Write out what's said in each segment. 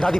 दादी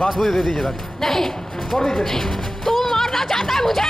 पास मुझे दे दीजिए दादी नहीं। छोड़ दीजिए। तू मारना चाहता है मुझे?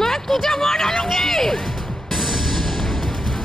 मैं तुझे मार डालूँगी।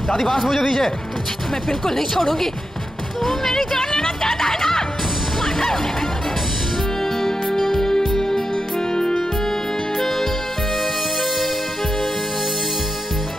दादी पास मुझे दीजिए। तुझे तो मैं बिल्कुल नहीं छोड़ूँगी। तू मेरी जान लेना चाहता है ना? मार डालूँगी मैं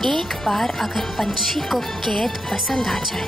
एक बार अगर पंछी को कैद पसंद आ जाए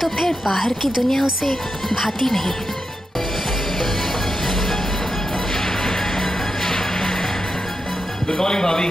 तो फिर बाहर की दुनिया उसे भाती नहीं है। गुड मॉर्निंग भाभी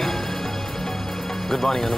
good morning Anu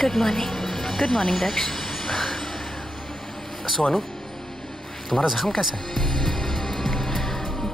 good morning good morning Daksh so Anu तुम्हारा जख्म कैसा है?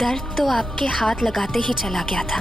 दर्द तो आपके हाथ लगाते ही चला गया था।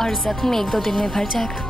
और जख्म एक दो दिन में भर जाएगा।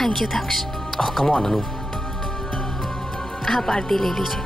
Thank you Daksh oh come on Anu आप आरती ले लीजिए।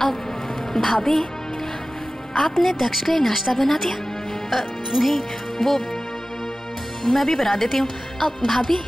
अब भाभी आपने दक्ष के लिए नाश्ता बना दिया? अ, नहीं वो मैं भी बना देती हूँ। अब भाभी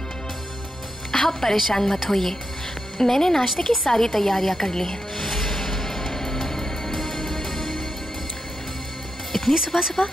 आप परेशान मत होइए। मैंने नाश्ते की सारी तैयारियाँ कर ली हैं। इतनी सुबह सुबह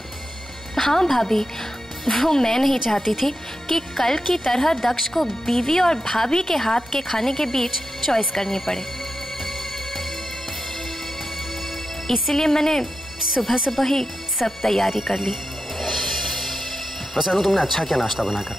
हाँ भाभी वो मैं नहीं चाहती थी कि कल की तरह दक्ष को बीवी और भाभी के हाथ के खाने के बीच चॉइस करनी पड़े। इसीलिए मैंने सुबह सुबह ही सब तैयारी कर ली। वैसे अनु तुमने अच्छा किया नाश्ता बनाकर।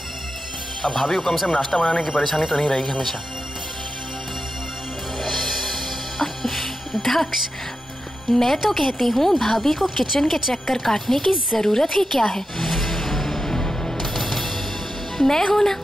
अब भाभी को कम से कम नाश्ता बनाने की परेशानी तो नहीं रहेगी हमेशा। दक्ष मैं तो कहती हूँ भाभी को किचन के चक्कर काटने की ज़रूरत ही क्या है? मैं हूँ ना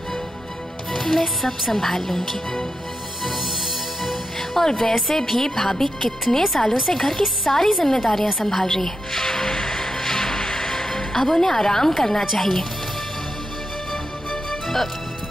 मैं सब संभाल लूँगी। और वैसे भी भाभी कितने सालों से घर की सारी जिम्मेदारियाँ संभाल रही है। अब उन्हें आराम करना चाहिए। अ,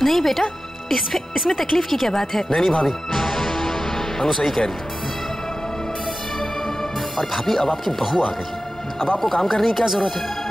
नहीं बेटा इसमें इसमें तकलीफ़ की क्या बात है? नहीं नहीं भाभी। अनु सही कह रही है। और भाभी अब आपकी बहू आ गई है। अब आपको काम करने की क्या ज़रूरत है?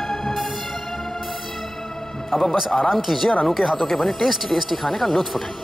अब अब बस आराम कीजिए और अनु के हाथों के बने टेस्टी टेस्टी खाने का लुत्फ उठाएँ।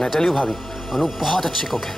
मैं टेल यू भाभी, अनु बहुत अच्छी कुक है।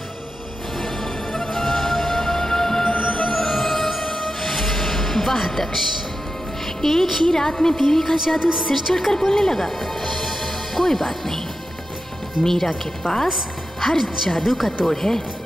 वाह, दक्ष। एक ही रात में बीवी का जादू सिर चढ़कर बोलने लगा। कोई बात नहीं। मीरा के पास हर जादू का तोड़ है।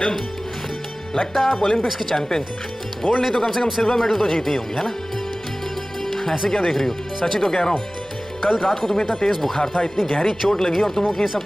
मैडम। लगता है आप ओलंपिक्स की चैंपियन थी। गोल्ड नहीं तो कम से कम सिल्वर मेडल तो जीती होंगी है ना? ऐसे क्या देख रही हो? सच ही तो कह रहा हूँ। कल रात को तुम्हें इतना तेज बुखार था इतनी गहरी चोट लगी और तुमको ये सब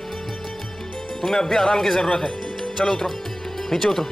तुम्हें अब भी आराम की ज़रूरत है। चलो उतरो। नीचे उतरो।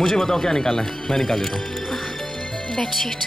मुझे बताओ क्या निकालना है? मैं निकाल देता हूँ। बेडशीट।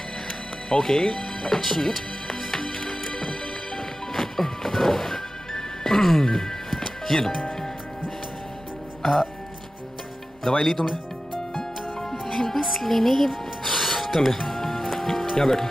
ओके शीट दवाई ली तुमने? मैं बस लेने ही तम यहाँ बैठो।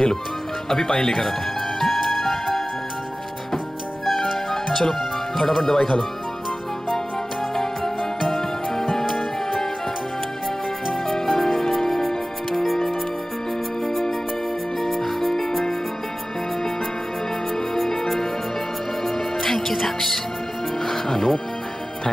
ये लो अभी पानी लेकर आता हूँ। चलो फटाफट दवाई खा लो।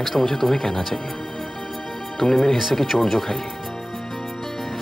थैंक्स तो मुझे तुम्हें कहना चाहिए। तुमने मेरे हिस्से की चोट जो खाई।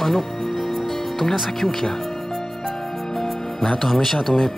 अनूप तुमने ऐसा क्यों किया? मैं तो हमेशा तुम्हें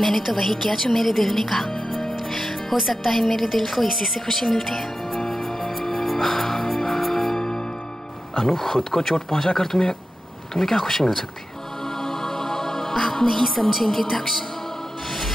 मैंने तो वही किया जो मेरे दिल ने कहा। हो सकता है मेरे दिल को इसी से खुशी मिलती है। अनु खुद को चोट पहुंचाकर तुम्हें तुम्हें क्या खुशी मिल सकती है? आप नहीं समझेंगे दक्ष।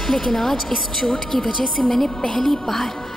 लेकिन आज इस चोट की वजह से मैंने पहली बार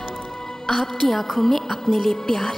आपकी आँखों में अपने लिए प्यार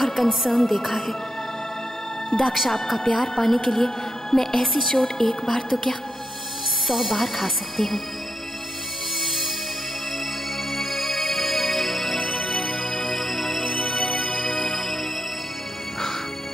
और कंसर्न देखा है। दक्ष आपका प्यार पाने के लिए मैं ऐसी चोट एक बार तो क्या सौ बार खा सकती हूँ।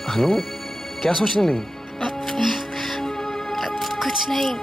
अनु क्या सोचने लगी? कुछ नहीं।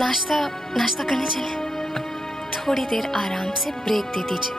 नाश्ता नाश्ता करने चले। थोड़ी देर आराम से ब्रेक दे दीजिए।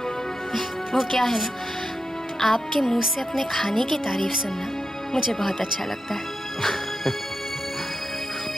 वो क्या है? ना आपके मुँह से अपने खाने की तारीफ़ सुनना मुझे बहुत अच्छा लगता है।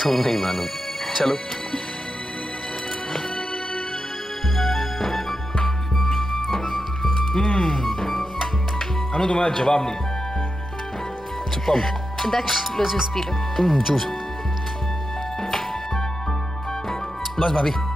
तुम नहीं मानो चलो। अनु तुम्हारा जवाब नहीं। चुप दक्ष लो जूस पी लो। जूस। बस भाभी।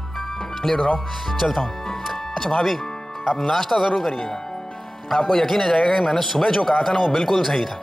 लेट हो रहा हूँ, चलता हूँ। अच्छा भाभी, आप नाश्ता ज़रूर करिएगा। आपको यकीन आ जाएगा कि मैंने सुबह जो कहा था ना, वो बिल्कुल सही था।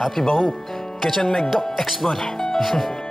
आपकी बहू किचन में एकदम एक्सपर्ट है।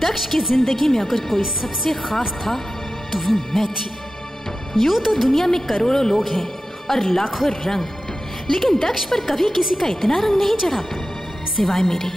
दक्ष की ज़िंदगी में अगर कोई सबसे खास था तो वो मैं थी। यूँ तो दुनिया में करोड़ों लोग हैं और लाखों रंग, लेकिन दक्ष पर कभी किसी का इतना रंग नहीं चढ़ा, सिवाय मेरे।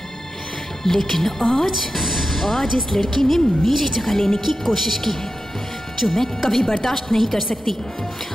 लेकिन आज आज इस लड़की ने मेरी जगह लेने की कोशिश की है, जो मैं कभी बर्दाश्त नहीं कर सकती।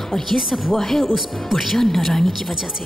और ये सब हुआ है उस बुढ़िया नारायणी की वजह से।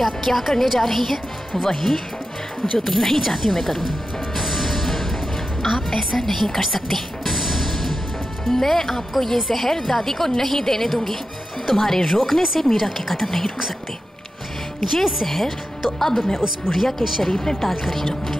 भाभी आप क्या करने जा रही हैं? वही जो तुम नहीं चाहती हूँ मैं करूँ। आप ऐसा नहीं कर सकती। मैं आपको ये जहर दादी को नहीं देने दूँगी। तुम्हारे रोकने से मीरा के कदम नहीं रुक सकते। ये जहर तो अब मैं उस बुढ़िया के शरीर में डालकर ही रहूँगी।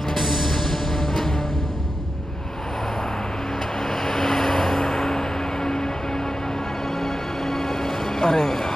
अरे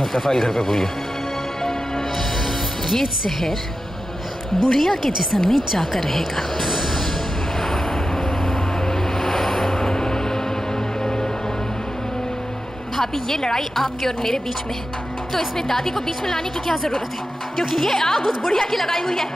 लगता फ़ाइल घर पे भूल गया ये जहर बुढ़िया के जिस्म में जाकर रहेगा। भाभी ये लड़ाई आपके और मेरे बीच में है। तो इसमें दादी को बीच में लाने की क्या ज़रूरत है? क्योंकि ये आग उस बुढ़िया की लगाई हुई है।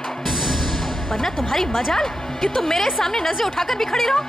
वरना तुम्हारी मजाल कि तुम मेरे सामने नज़र उठाकर भी खड़ी रहो।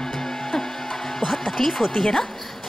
बहुत तकलीफ़ होती है ना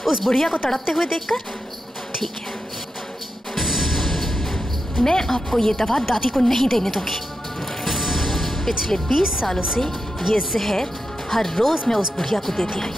उस बुढ़िया को तड़पते हुए देखकर? ठीक है। मैं आपको ये दवा दादी को नहीं देने दूँगी। पिछले 20 सालों से ये जहर हर रोज मैं उस बुढ़िया को देती आई।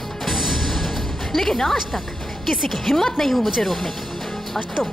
लेकिन आज तक किसी की हिम्मत नहीं हुई मुझे रोकने की। और तुम,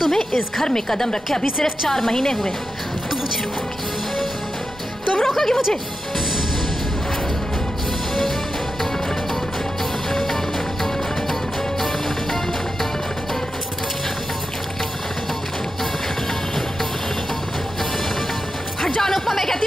तुम्हें इस घर में कदम रखे अभी सिर्फ़ चार महीने हुए। तुम मुझे रोकोगे। तुम रोकोगे मुझे?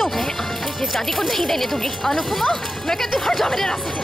हूँ मैं आपको ये दादी को नहीं देने दूँगी? अनुपमा मैं कहती हूँ हट जाओ मेरे रास्ते से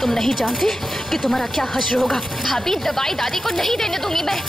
तुम नहीं जानती कि तुम्हारा क्या हश्र होगा? भाभी, दवाई दादी को नहीं देने दूँगी मैं।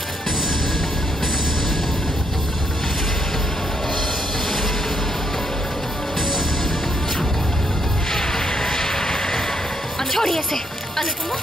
छोड़िए से अनुपमा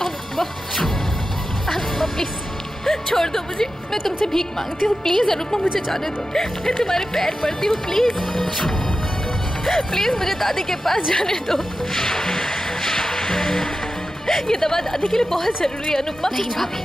अनुपमा अनुपमा प्लीज़ छोड़ दो मुझे। मैं तुमसे भीख मांगती हूँ प्लीज़ अनुपमा मुझे जाने दो। मैं तुम्हारे पैर पड़ती हूँ प्लीज़ प्लीज़ मुझे दादी के पास जाने दो। ये दवा दादी के लिए बहुत ज़रूरी है अनुपमा नहीं भाभी।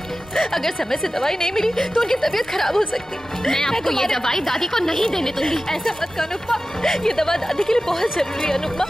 अगर समय से दवाई नहीं मिली तो उनकी तबीयत खराब हो सकती। मैं आपको ये दवाई दादी को नहीं देने दूँगी। ऐसा मत करो अनुपमा ये दवा दादी के लिए बहुत ज़रूरी है अनुपमा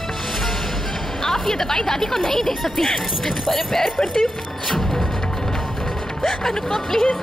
आप ये दवाई दादी को नहीं दे सकती। मैं तुम्हारे पैर पड़ती हूँ अनुपमा प्लीज़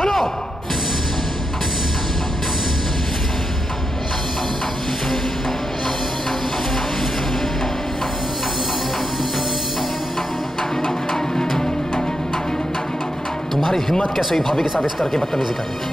अनु तुम्हारी हिम्मत कैसे हुई भाभी के साथ इस तरह की बदतमीजी करने की?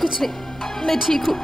कुछ नहीं। मैं ठीक हूँ।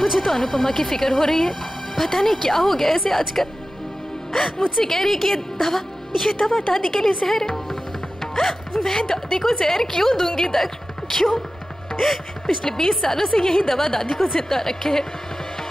मुझे तो अनुपमा की फ़िक्र हो रही है। पता नहीं क्या हो गया ऐसे आजकल। मुझसे कह रही कि ये दवा ये दवा दादी के लिए जहर है। मैं दादी को जहर क्यों दूँगी तक क्यों? पिछले बीस सालों से यही दवा दादी को ज़िंदा रखे है।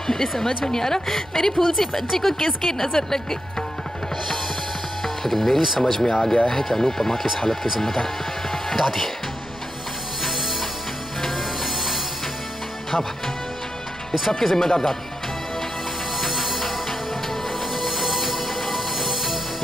मेरी समझ में नहीं आ रहा, मेरी फूल सी बच्ची को किसकी नज़र लग गई? लेकिन मेरी समझ में आ गया है कि अनुपमा की हालत की जिम्मेदार दादी है। हाँ भाई इस सब की जिम्मेदार दादी। है।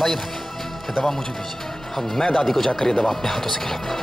लाइए भाभी ये दवा मुझे दीजिए। अब मैं दादी को जाकर ये दवा अपने हाथों से खिलाऊँगा।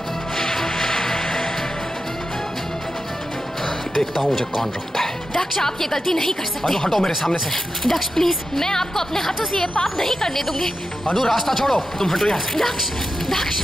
देखता हूँ मुझे कौन रोकता है। दक्ष आप ये गलती नहीं कर सकते। अनु हटो मेरे सामने से। दक्ष प्लीज़ मैं आपको अपने हाथों से ये पाप नहीं करने दूँगी। अनु रास्ता छोड़ो। तुम हटो यहाँ से। दक्ष दक्ष।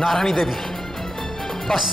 नारायणी देवी। बस,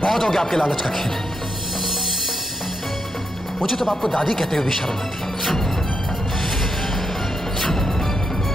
बहुत हो गया आपके लालच का खेल। मुझे तो आपको दादी कहते हुए भी शर्म आती है।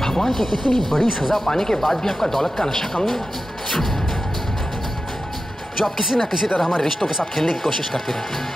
भगवान की इतनी बड़ी सजा पाने के बाद भी आपका दौलत का नशा कम नहीं जो आप किसी ना किसी तरह हमारे रिश्तों के साथ खेलने की कोशिश करते रहती हैं।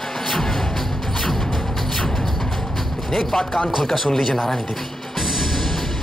एक बात कान खोलकर सुन लीजिए नारायणी देवी।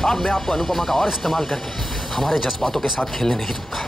अब मैं आपको अनुपमा का और इस्तेमाल करके हमारे जज्बातों के साथ खेलने नहीं दूँगा।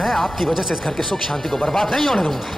मैं आपकी वजह से इस घर की सुख, शांति को बर्बाद नहीं होने दूँगा।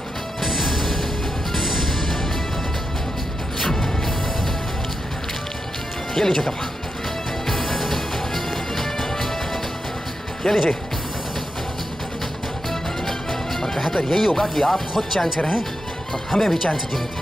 ये लीजिए दवा ये लीजिए। और बेहतर यही होगा कि आप खुद चैन से रहें और हमें भी चैन से जीने दें।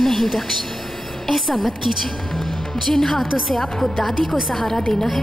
नहीं, दक्ष। ऐसा मत कीजिए। जिन हाथों से आपको दादी को सहारा देना है,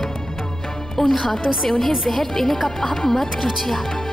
उन हाथों से उन्हें जहर देने का पाप मत कीजिए आप।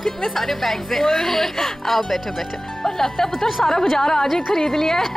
कितने सारे बैग्स हैं। आओ बैठो बैठो। और लगता है पुत्र सारा बाज़ार आज ही खरीद लिया है।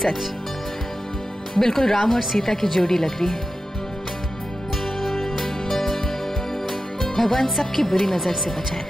सच बिल्कुल राम और सीता की जोड़ी लग रही है। भगवान सबकी बुरी नज़र से बचाए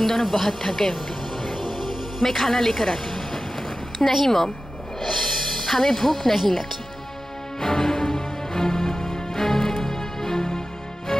तुम दोनों बहुत थक गए होंगे। मैं खाना लेकर आती हूँ। नहीं मॉम। हमें भूख नहीं लगी।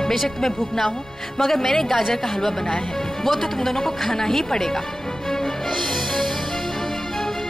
बेशक तुम्हें भूख ना हो मगर मैंने गाजर का हलवा बनाया है। वो तो तुम दोनों को खाना ही पड़ेगा।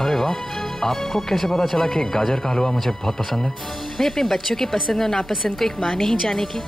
अरे वाह आपको कैसे पता चला कि गाजर का हलवा मुझे बहुत पसंद है? मैं अपने बच्चों की पसंद और नापसंद को एक माँ नहीं जानेगी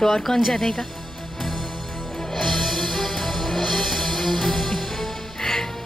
तो और कौन जानेगा?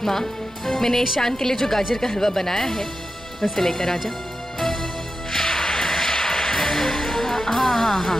माँ मैंने ईशान के लिए जो गाजर का हलवा बनाया है उसे लेकर आ जाओ। हाँ हाँ हाँ।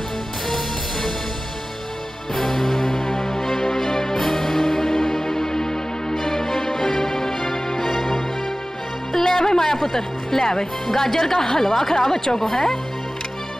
ले भाई माया पुत्र ले भाई। गाजर का हलवा खराब बच्चों को है।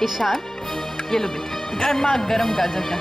ईशान ये लो बेटा गर्मा गर्म गाजर का।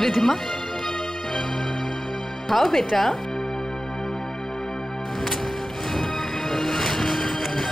रिधिमा खाओ बेटा?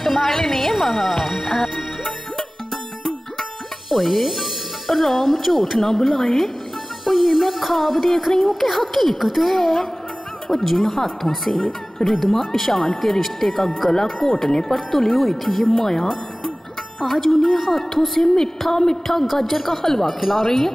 तुम्हारे लिए नहीं है महा ओए, राम झूठ ना बुलाए। ये मैं ख्वाब देख रही हूँ कि हकीकत है। और जिन हाथों से रिदमा ईशान के रिश्ते का गला कोटने पर तुली हुई थी ये माया, आज उन्हें हाथों से मीठा मीठा गाजर का हलवा खिला रही है।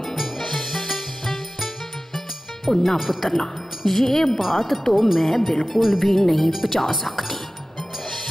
ओ ना पुत्र ना। ये बात तो मैं बिल्कुल भी नहीं पचा सकती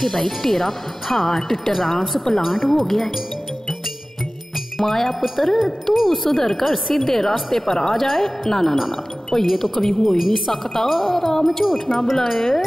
कि भाई तेरा हार्ट ट्रांसप्लांट हो गया है। माया पुत्र, तू सुधर कर सीधे रास्ते पर आ जाए। ना ना ना ना। और ये तो कभी हो ही नहीं सकता। राम झूठ ना बुलाए।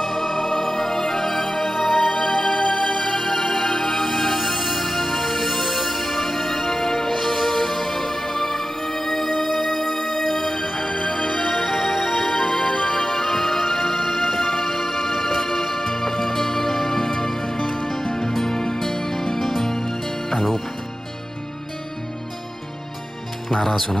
नाराज़ हो ना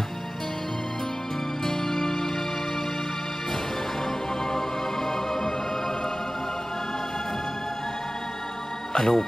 Anoop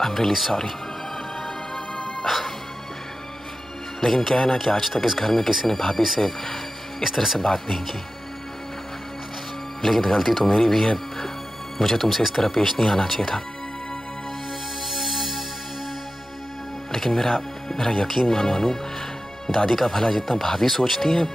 I am really sorry लेकिन क्या है ना कि आज तक इस घर में किसी ने भाभी से इस तरह से बात नहीं की। लेकिन गलती तो मेरी भी है, मुझे तुमसे इस तरह पेश नहीं आना चाहिए था। लेकिन मेरा मेरा यकीन मानो अनु दादी का भला जितना भाभी सोचती है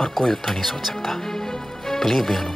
और कोई उतना नहीं सोच सकता। बिलीव भी अनु,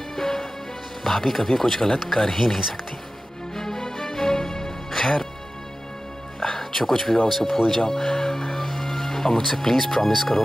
भाभी कभी कुछ गलत कर ही नहीं सकती। खैर, जो कुछ भी हुआ उसे भूल जाओ और मुझसे प्लीज़ प्रॉमिस करो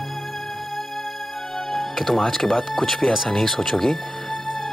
कि तुम आज के बाद कुछ भी ऐसा नहीं सोचोगी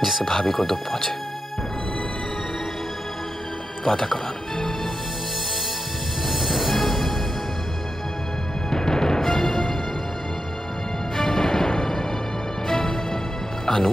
जिससे भाभी को दुख पहुँचे। वादा करो अनु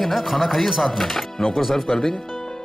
बैठिए ना खाना खाइए साथ में। नौकर सर्व कर देंगे।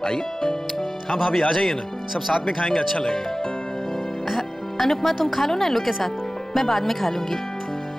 आइए। हाँ भाभी आ जाइए ना। सब साथ में खाएँगे अच्छा लगेगा। अनुपमा तुम खा लो ना इन लोग के साथ। मैं बाद में खा लूँगी।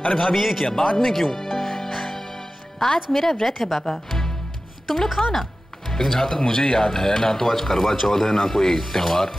अरे भाभी ये क्या? बाद में क्यों? आज मेरा व्रत है बाबा। तुम लोग खाओ ना। लेकिन जहाँ तक मुझे याद है ना तो आज करवा चौथ है ना कोई त्योहार।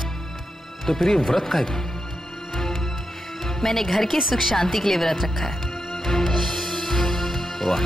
तो फिर ये व्रत का है मैंने घर की सुख शांति के लिए व्रत रखा है। वाह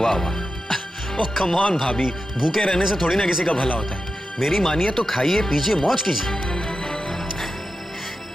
वाह वाह। ओ कम ऑन भाभी। भूखे रहने से थोड़ी ना किसी का भला होता है। मेरी मानिए तो खाइए पीजिए मौज कीजिए।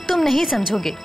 तुम नहीं समझोगे।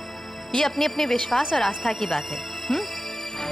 ये अपने अपने विश्वास और आस्था की बात है हुँ?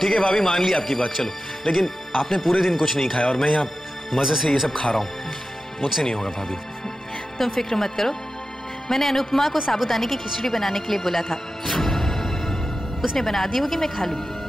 ठीक है भाभी मान ली आपकी बात चलो। लेकिन आपने पूरे दिन कुछ नहीं खाया और मैं यहाँ मज़े से ये सब खा रहा हूँ। मुझसे नहीं होगा भाभी। तुम फ़िक्र मत करो। मैंने अनुपमा को साबुदाने की खिचड़ी बनाने के लिए बोला था। उसने बना दी होगी मैं खा लूँगी।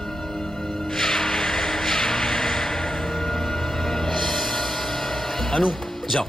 अनु जाओ।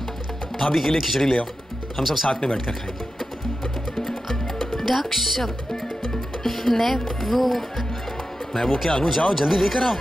भाभी के लिए खिचड़ी ले आओ। हम सब साथ में बैठकर खाएँगे। दक्ष मैं वो मैं वो क्या अनु जाओ जल्दी लेकर आओ।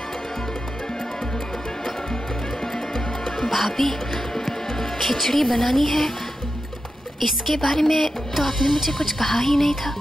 भाभी खिचड़ी बनानी है। इसके बारे में तो आपने मुझे कुछ कहा ही नहीं था।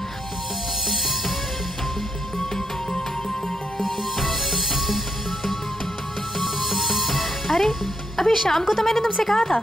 अरे अभी शाम को तो मैंने तुमसे कहा था।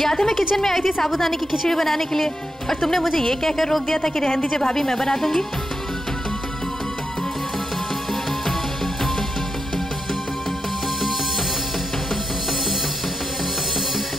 याद है मैं किचन में आई थी साबुदाने की खिचड़ी बनाने के लिए, और तुमने मुझे ये कहकर रोक दिया था कि रहन दीजिए भाभी, मैं बना दूँगी।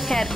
खैर,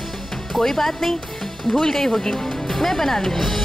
कोई बात नहीं, भूल गई होगी, मैं बना लूँगी।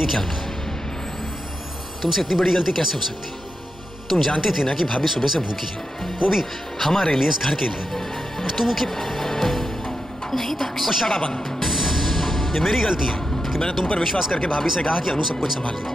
ये क्या तुमसे इतनी बड़ी गलती कैसे हो सकती तुम जानती थी ना कि भाभी सुबह से भूखी है। वो भी हमारे लिए इस घर के लिए। और तुम हो कि नहीं दक्ष। और अप ये मेरी गलती है कि मैंने तुम पर विश्वास करके भाभी से कहा कि अनु सब कुछ संभाल लेगी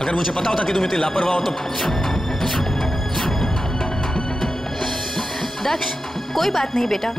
अगर मुझे पता होता कि तुम इतनी लापरवाह हो तो दक्ष कोई बात नहीं बेटा।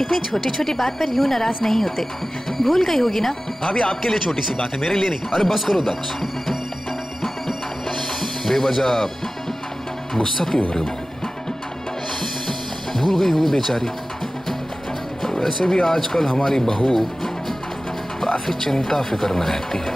इतनी छोटी छोटी बात पर यूँ नाराज़ नहीं होते। भूल गई होगी ना? भाभी आपके लिए छोटी सी बात है मेरे लिए नहीं। अरे बस करो दक्ष। बेवजह गुस्सा क्यों हो रहे हो? भूल गई होगी बेचारी। वैसे भी आजकल हमारी बहू काफ़ी चिंता फ़िक्र में रहती है।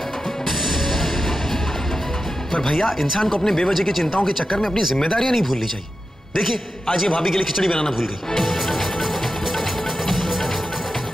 पर भैया इंसान को अपने बेवजह की चिंताओं के चक्कर में अपनी जिम्मेदारियाँ नहीं भूलनी चाहिए। देखिए आज ये भाभी के लिए खिचड़ी बनाना भूल गई।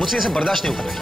मुझसे इसे बर्दाश्त नहीं कर रही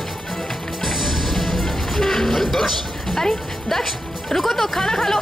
अरे दक्ष। अरे दक्ष रुको तो खाना खा लो।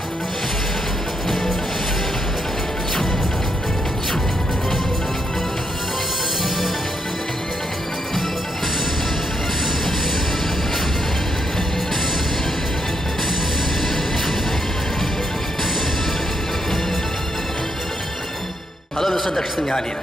Mr. Daksh Singhania.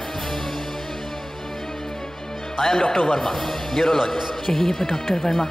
I am Dr. Verma, neurologist. यही है वो डॉक्टर वर्मा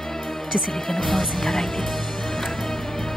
जिसे लेकर अनुपमा सिंह घर आई थी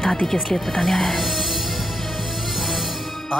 दादी की असलियत बताने आया है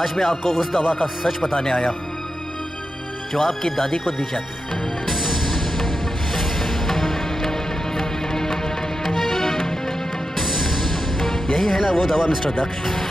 आज मैं आपको उस दवा का सच बताने आया हूँ जो आपकी दादी को दी जाती है यही है ना वो दवा मिस्टर दक्ष